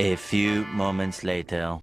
A few moments later.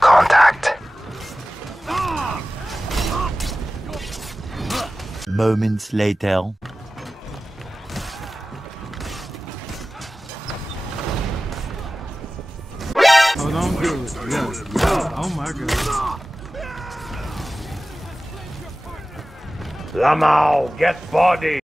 Contact. Moments later. Oh, don't do it. Yes. Oh my god. Lamau, get body.